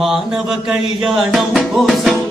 మానవ కళ్యాణం కోసం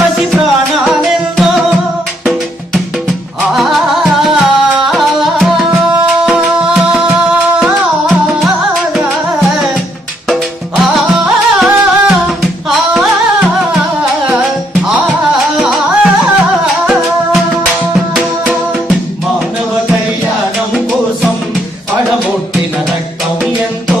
పడబొట్టిన రక్తం ఎంతో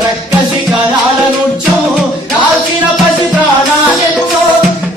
రక్త శిఖరాల నృత్యం కాల్చిన పసి ప్రాణాలెంతో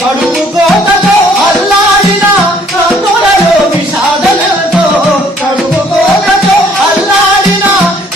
కడుపు కోతతో అల్లాడిన కన్నులలో విషాదనతో కడుపు కోతతో అల్లాడిన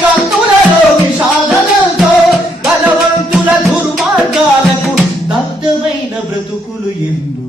కన్నులలో విషాదనతో బలవంతుల దుర్మార్గాలకు దగ్ధమైన బ్రతుకులు ఎందు.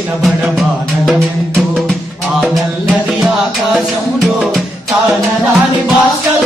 దాచిన బడబానలమెంతో ఆ నల్లని ఆకాశంలో కానరాని భాస్కర